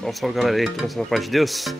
Salve, salve galera aí, tudo na paz de Deus.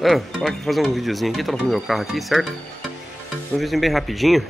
Ah, vou aqui fazer um videozinho aqui, tô lavando meu carro aqui, certo? Um videozinho bem rapidinho.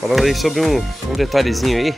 Falando aí sobre um, um detalhezinho aí.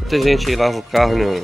Muita gente aí lava o carro no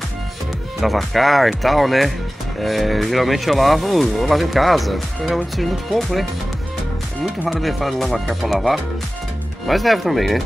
lavacar e tal, né? É, geralmente eu lavo, eu lavo em casa. Eu realmente sujo muito pouco, né? É muito raro levar no lavacar pra lavar. Mas levo também, né?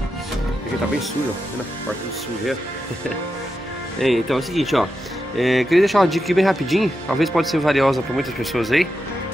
Porque tá bem sujo, ó. Na parte do sujeira. então é o seguinte, ó. É, queria deixar uma dica aqui bem rapidinho, talvez pode ser valiosa para muitas pessoas aí,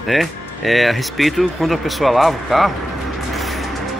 né? É, a respeito quando a pessoa lava o carro,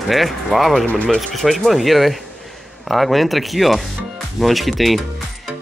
né? Lava, principalmente de mangueira, né? A água entra aqui, ó, onde que tem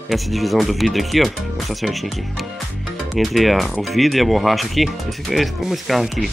essa divisão do vidro aqui, ó. Vou mostrar certinho aqui. Entre a, o vidro e a borracha aqui. Esse, como esse carro aqui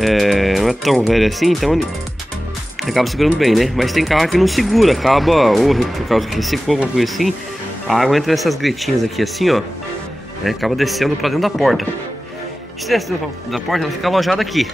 é, não é tão velho assim, então acaba segurando bem, né? Mas tem carro que não segura, acaba, ou por causa que ressecou, alguma coisa assim, a água entra nessas gretinhas aqui assim, ó. Né, acaba descendo para dentro da porta. Se desce dentro da porta, ela fica alojada aqui.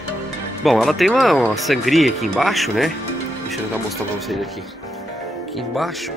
Bom, ela tem uma, uma sangria aqui embaixo, né? Deixa eu tentar mostrar para vocês aqui. Aqui embaixo.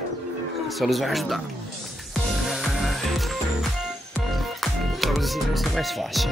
Essa luz vai ajudar. Assim vai ser mais fácil.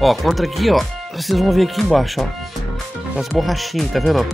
Ó, contra aqui, ó. Vocês vão ver aqui embaixo, ó. Umas borrachinhas, tá vendo?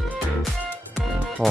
Ó.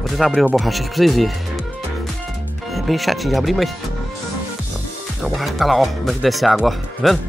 Vou tentar abrir uma borracha aqui pra vocês verem bem chatinho de abrir, mas. Borracha tá lá, ó. Como é que desce a água, ó. Tá vendo?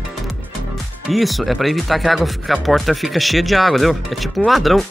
Isso é para evitar que a água, que a porta fica cheia de água, entendeu? É tipo um ladrão.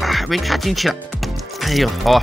Ah, bem chatinho tirar. Aí, ó, ó.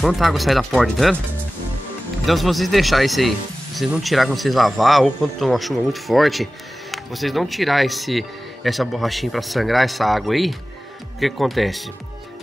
Quanta água sai da porta, tá vendo? Então se vocês deixarem isso aí, vocês não tirar quando vocês lavar, ou quando tem uma chuva muito forte, vocês não tirar esse, essa borrachinha para sangrar essa água aí, o que acontece?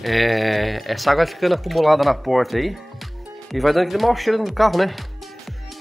É, essa água vai ficando acumulada na porta aí, e vai dando aquele mau cheiro no carro, né?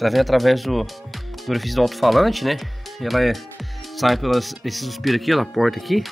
Ela vem através do, do orifício do alto-falante, né? Ela é, sai pelas, esse suspiro aqui, ela porta aqui,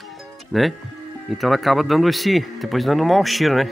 né? Então ela acaba dando esse, depois dando um mau cheiro, né?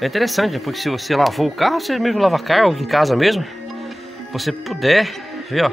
É interessante, né? porque se você lavou o carro, você mesmo lava carro em casa mesmo, você puder, ver, ó,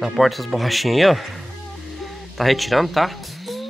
na porta essas borrachinhas aí, ó, tá retirando, tá?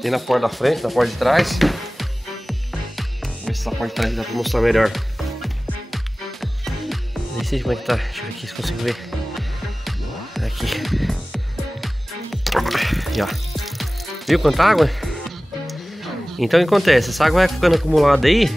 Tem na porta da frente, na porta de trás. Vamos ver se essa porta de trás dá pra mostrar melhor. Nem sei como é que tá. Deixa eu ver aqui se consigo ver. Aqui. Aqui, ó. Viu quanta água? Então o que acontece? Essa água vai ficando acumulada aí,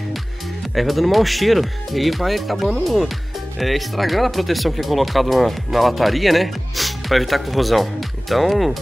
aí vai dando mau cheiro e vai acabando é, estragando a proteção que é colocado na, na lataria, né? Para evitar corrosão. Então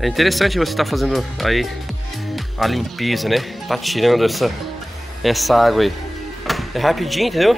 é interessante você estar tá fazendo aí a limpeza, né? Tá tirando essa, essa água aí. É rapidinho, entendeu?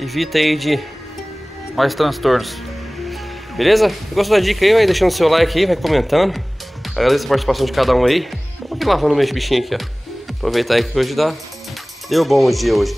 Evita aí de mais transtornos. Beleza? Gostou da dica aí? Vai deixando seu like aí, vai comentando. Agradeço a participação de cada um aí. Vamos aqui lavando meus bichinhos aqui, ó. Aproveitar aí que hoje dá. Deu bom o dia hoje.